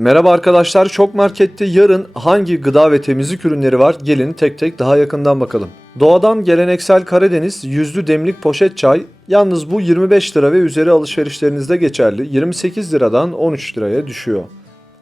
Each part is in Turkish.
Merhaba arkadaşlar, Şok Market'te yarın hangi gıda ve temizlik ürünleri var? Gelin tek tek daha yakından bakalım. Doğadan geleneksel Karadeniz yüzlü demlik poşet çay. Yalnız bu 25 lira ve üzeri alışverişlerinizde geçerli. 28 liradan 13 liraya düşüyor.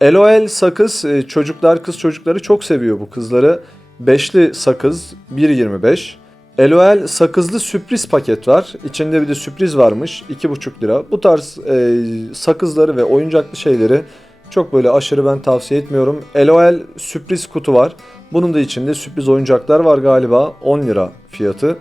LOL sakız e, çocuklar kız çocukları çok seviyor bu kızları. Beşli sakız 1.25. LOL sakızlı sürpriz paket var. İçinde bir de sürpriz varmış 2,5 lira. Bu tarz e, sakızları ve oyuncaklı şeyleri çok böyle aşırı ben tavsiye etmiyorum. LOL sürpriz kutu var. Bunun da içinde sürpriz oyuncaklar var galiba 10 lira fiyatı.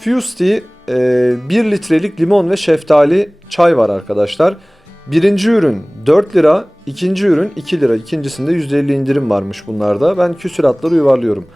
Fusty e, 1 litrelik limon ve şeftali çay var arkadaşlar. Birinci ürün 4 lira, ikinci ürün 2 lira. İkincisinde %50 indirim varmış bunlarda. Ben küsuratları yuvarlıyorum.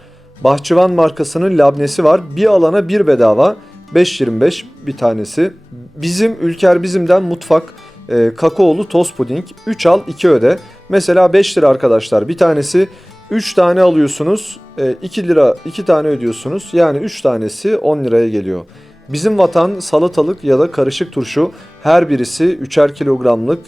Bahçıvan markasının labnesi var. Bir alana bir bedava. 5.25 bir tanesi. Bizim Ülker Bizim'den mutfak e, kakaolu toz puding. 3 al 2 öde. Mesela 5 lira arkadaşlar. Bir tanesi 3 tane alıyorsunuz. 2 lira 2 tane ödüyorsunuz. Yani 3 tanesi 10 liraya geliyor. Bizim vatan salatalık ya da karışık turşu her birisi 3'er kilogramlık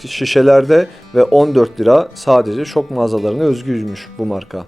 şişelerde ve 14 lira sadece şok mağazalarına özgüymüş bu marka.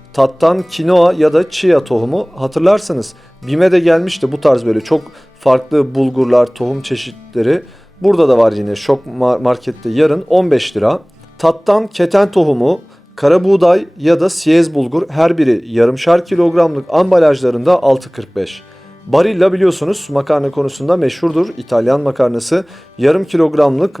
Tattan kinoa ya da chia tohumu hatırlarsınız. Bime de gelmişti bu tarz böyle çok farklı bulgurlar, tohum çeşitleri. Burada da var yine şok ma- markette yarın 15 lira. Tattan keten tohumu, kara buğday ya da siyez bulgur her biri yarımşar kilogramlık ambalajlarında 6.45. Barilla biliyorsunuz makarna konusunda meşhurdur. İtalyan makarnası yarım kilogramlık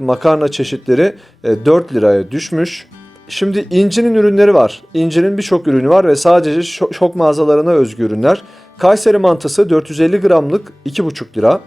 makarna çeşitleri e, 4 liraya düşmüş. Şimdi İnci'nin ürünleri var. İnci'nin birçok ürünü var ve sadece şo- şok mağazalarına özgü ürünler. Kayseri mantısı 450 gramlık 2,5 lira.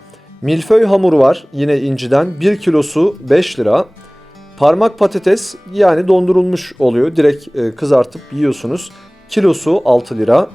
Milföy hamuru var yine İnci'den 1 kilosu 5 lira. Parmak patates yani dondurulmuş oluyor. Direkt e, kızartıp yiyorsunuz. Kilosu 6 lira.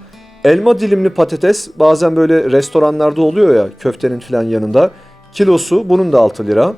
Elma dilimli patates bazen böyle restoranlarda oluyor ya köftenin falan yanında. Kilosu bunun da 6 lira.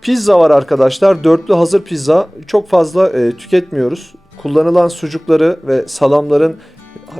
Pizza var arkadaşlar. Dörtlü hazır pizza çok fazla e, tüketmiyoruz. Kullanılan sucukları ve salamların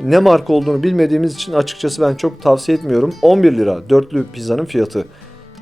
ne marka olduğunu bilmediğimiz için açıkçası ben çok tavsiye etmiyorum. 11 lira dörtlü pizzanın fiyatı.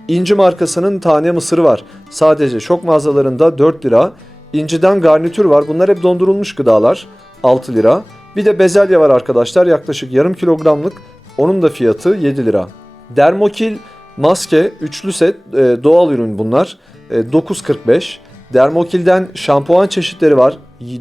İnci markasının tane mısırı var. Sadece şok mağazalarında 4 lira. İnciden garnitür var. Bunlar hep dondurulmuş gıdalar. 6 lira. Bir de bezelye var arkadaşlar. Yaklaşık yarım kilogramlık. Onun da fiyatı 7 lira. Dermokil maske üçlü set e, doğal ürün bunlar. E, 9.45. Dermokil'den şampuan çeşitleri var.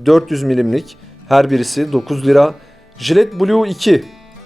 400 milimlik. Her birisi 9 lira. Gillette Blue 2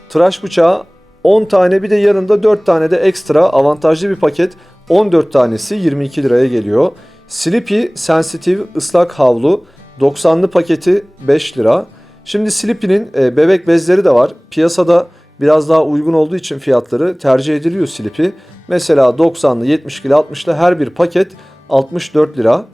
tıraş bıçağı 10 tane bir de yanında 4 tane de ekstra avantajlı bir paket. 14 tanesi 22 liraya geliyor. Sleepy Sensitive ıslak havlu 90'lı paketi 5 lira. Şimdi Sleepy'nin e, bebek bezleri de var. Piyasada biraz daha uygun olduğu için fiyatları tercih ediliyor Sleepy. Mesela 90'lı, 70'li, 60'lı her bir paket 64 lira.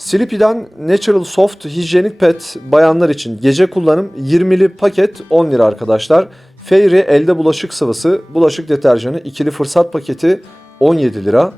Sleepy'den Natural Soft hijyenik pet bayanlar için gece kullanım 20'li paket 10 lira arkadaşlar. Fairy elde bulaşık sıvısı, bulaşık deterjanı ikili fırsat paketi 17 lira.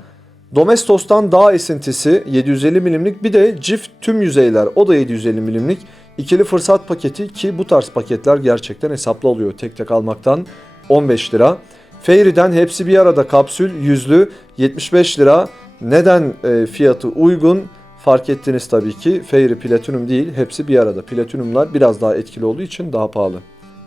Domestos'tan dağ esintisi 750 milimlik bir de Cif tüm yüzeyler o da 750 milimlik ikili fırsat paketi ki bu tarz paketler gerçekten hesaplı oluyor tek tek almaktan 15 lira. Fairy'den hepsi bir arada kapsül yüzlü 75 lira. Neden e, fiyatı uygun? Fark ettiniz tabii ki. Fairy Platinum değil, hepsi bir arada. Platinumlar biraz daha etkili olduğu için daha pahalı.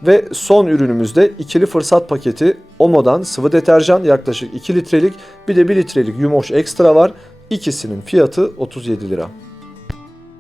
Ve son ürünümüzde ikili fırsat paketi Omo'dan sıvı deterjan yaklaşık 2 litrelik bir de 1 litrelik Yumoş Ekstra var. İkisinin fiyatı 37 lira.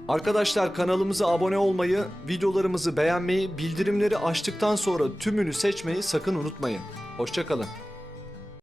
Arkadaşlar kanalımıza abone olmayı, videolarımızı beğenmeyi, bildirimleri açtıktan sonra tümünü seçmeyi sakın unutmayın. Hoşçakalın.